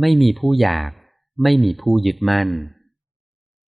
ไม่มีผู้อยาก ไม่มีผู้ยึดมั่น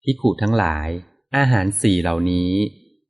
พิขุทั้งหลาย อาหารสี่เหล่านี้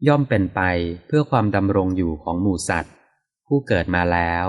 ย่อมเป็นไปเพื่อความดำรงอยู่ของหมู่สัตว์ ผู้เกิดมาแล้ว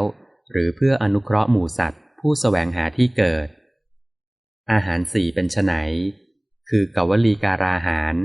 หรือเพื่ออนุเคราะห์หมู่สัตว์ ผู้แสวงหาที่เกิด อาหารสี่เป็นไนคือกวลีการาหาร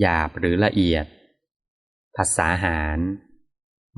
หยาบหรือละเอียดภาษาหาร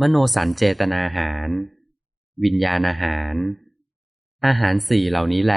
มโนสันเจตนาหาร วิญญาณอาหาร อาหารสี่เหล่านี้แล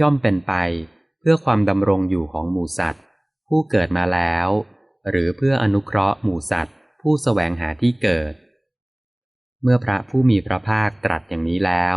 ย่อมเป็นไป เพื่อความดำรงอยู่ของหมูสัตว์ ผู้เกิดมาแล้ว หรือเพื่ออนุเคราะห์หมูสัตว์ ผู้แสวงหาที่เกิด เมื่อพระผู้มีพระภาคตรัสอย่างนี้แล้ว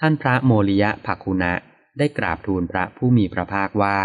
ท่านพระโมริยะภักคุณะได้กราบทูลพระผู้มีพระภาคว่า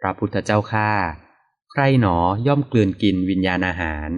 พระพุทธเจ้าข้าใครหนอย่อมกลืนกินวิญญาณอาหาร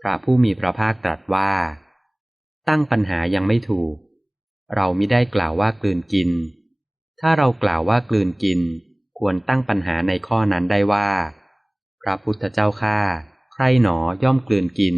พระผู้มีพระภาคตรัสว่า ตั้งปัญหายังไม่ถูก เราไม่ได้กล่าวว่ากลืนกิน ถ้าเรากล่าวว่ากลืนกิน ควรตั้งปัญหาในข้อนั้นได้ว่า พระพุทธเจ้าข้าใครหนอย่อมกลืนกิน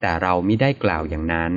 แต่เราไม่ได้กล่าวอย่างนั้น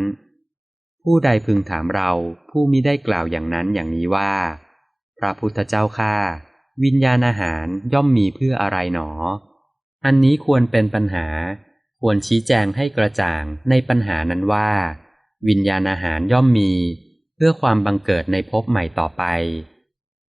ผู้ใดพึงถามเราผู้มิได้กล่าวอย่างนั้นอย่างนี้ว่า พระพุทธเจ้าข้าวิญญาณอาหารย่อมมีเพื่ออะไรหนอ อันนี้ควรเป็นปัญหา ควรชี้แจงให้กระจ่างในปัญหานั้นว่า วิญญาณอาหารย่อมมี เพื่อความบังเกิดในภพใหม่ต่อไป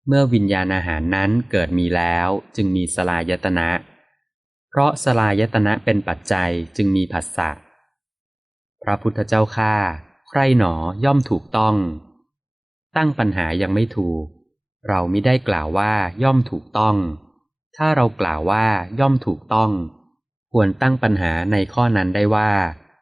เมื่อวิญญาณอาหารนั้นเกิดมีแล้วจึงมีสลายตนะ เพราะสลายตนะเป็นปัจจัยจึงมีผัสสะพระพุทธเจ้าข้าใครหนอย่อมถูกต้อง ตั้งปัญหายังไม่ถูก เราไม่ได้กล่าวว่าย่อมถูกต้อง ถ้าเรากล่าวว่าย่อมถูกต้อง ควรตั้งปัญหาในข้อนั้นได้ว่า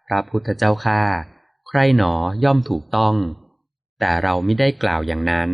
พระพุทธเจ้าข้าใครหนอย่อมถูกต้อง แต่เราไม่ได้กล่าวอย่างนั้น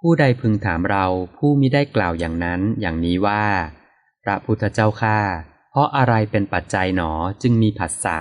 ผู้ใดพึงถามเราผู้ม่ได้กล่าวอย่างนั้นอย่างนี้ว่า พระพุทธเจ้าข้าเพราะอะไรเป็นปัจจัยหนอจึงมีผัสสะ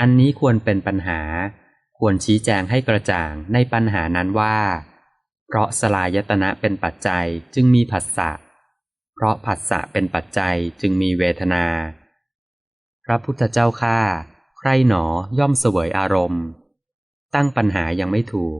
อันนี้ควรเป็นปัญหา ควรชี้แจงให้กระจ่างในปัญหานั้นว่า เพราะสลายตนะเป็นปัจจัยจึงมีผัสสะ เพราะผัสสะเป็นปัจจัยจึงมีเวทนา พระพุทธเจ้าข้าใครหนอย่อมเสวยอารมณ์ ตั้งปัญหายังไม่ถูก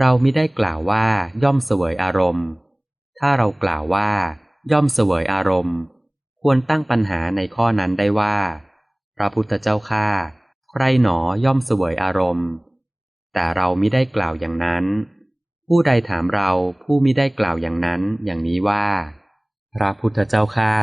เราไม่ได้กล่าวว่าย่อมเสวยอารมณ์ ถ้าเรากล่าวว่า ย่อมเสวยอารมณ์ ควรตั้งปัญหาในข้อนั้นได้ว่า พระพุทธเจ้าข้าใครหนอย่อมเสวยอารมณ์ แต่เราไม่ได้กล่าวอย่างนั้น ผู้ใดถามเราผู้มิได้กล่าวอย่างนั้นอย่างนี้ว่า พระพุทธเจ้าข้า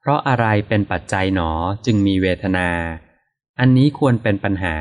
เพราะอะไรเป็นปัจจัยหนอจึงมีเวทนา อันนี้ควรเป็นปัญหา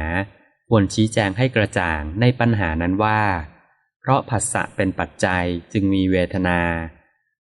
ควรชี้แจงให้กระจ่างในปัญหานั้นว่า เพราะผัสสะเป็นปัจจัยจึงมีเวทนา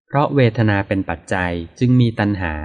เพราะเวทนาเป็นปัจจัยจึงมีตัณหา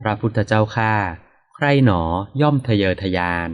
พระพุทธเจ้าข้าใครหนอย่อมทะเยอทะยาน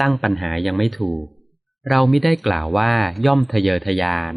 ตั้งปัญหายังไม่ถูก เราไม่ได้กล่าวว่าย่อมทะเยอทะยาน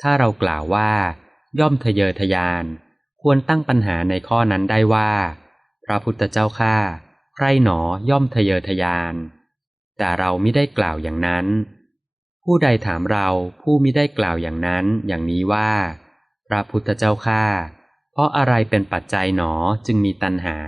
ถ้าเรากล่าวว่า ย่อมทะเยอทะยาน ควรตั้งปัญหาในข้อนั้นได้ว่า พระพุทธเจ้าข้าใครหนอย่อมทะเยอทะยาน แต่เราไม่ได้กล่าวอย่างนั้น ผู้ใดถามเราผู้ไม่ได้กล่าวอย่างนั้นอย่างนี้ว่า พระพุทธเจ้าข้าเพราะอะไรเป็นปัจจัยหนอจึงมีตัณหา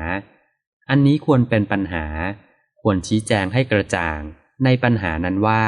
อันนี้ควรเป็นปัญหา ควรชี้แจงให้กระจ่างในปัญหานั้นว่า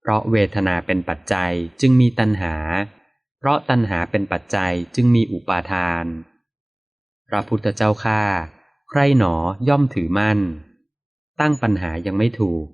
เพราะเวทนาเป็นปัจจัยจึงมีตัณหา เพราะตัณหาเป็นปัจจัยจึงมีอุปาทาน พระพุทธเจ้าข้าใครหนอย่อมถือมั่น ตั้งปัญหายังไม่ถูก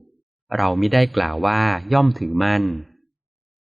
เราไม่ได้กล่าวว่าย่อมถือมั่น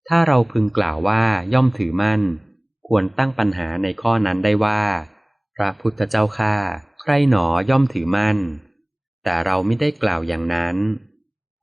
ถ้าเราพึงกล่าวว่าย่อมถือมั่น ควรตั้งปัญหาในข้อนั้นได้ว่า พระพุทธเจ้าข้าใครหนอย่อมถือมั่น แต่เราไม่ได้กล่าวอย่างนั้น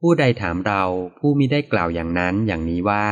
ผู้ใดถามเราผู้มิได้กล่าวอย่างนั้นอย่างนี้ว่า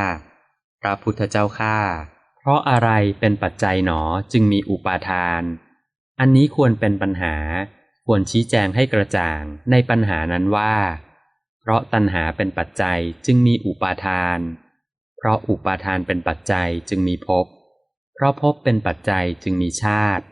พระพุทธเจ้าข้าเพราะอะไรเป็นปัจจัยหนอจึงมีอุปาทาน อันนี้ควรเป็นปัญหา ควรชี้แจงให้กระจ่างในปัญหานั้นว่า เพราะตัณหาเป็นปัจจัยจึงมีอุปาทาน เพราะอุปาทานเป็นปัจจัยจึงมีภพ เพราะภพเป็นปัจจัยจึงมีชาติ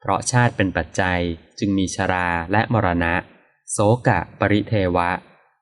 เพราะชาติเป็นปัจจัยจึงมีชราและมรณะ โสกะปริเทวะ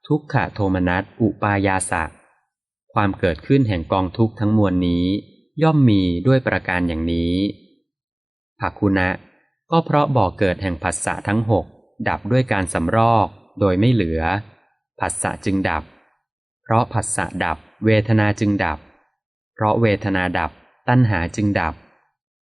ทุกขโทมนัสอุปายาสะความเกิดขึ้นแห่งกองทุกข์ทั้งมวลนี้ ย่อมมีด้วยประการอย่างนี้ภักคุณะ ก็เพราะบ่อเกิดแห่งผัสสะทั้งหกดับด้วยการสำรอกโดยไม่เหลือ ผัสสะจึงดับ เพราะผัสสะดับ เวทนาจึงดับ เพราะเวทนาดับ ตัณหาจึงดับ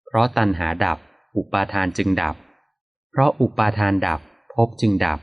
เพราะตัณหาดับ อุปาทานจึงดับ เพราะอุปาทานดับภพจึงดับ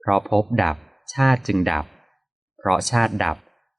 เพราะภพดับ ชาติจึงดับ เพราะชาติดับ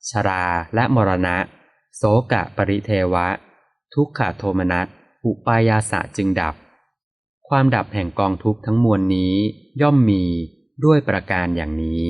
ชราและมรณะ โสกะปริเทวะ ทุกขโทมนัสอุปายาสะจึงดับ ความดับแห่งกองทุกข์ทั้งมวลนี้ย่อมมีด้วยประการอย่างนี้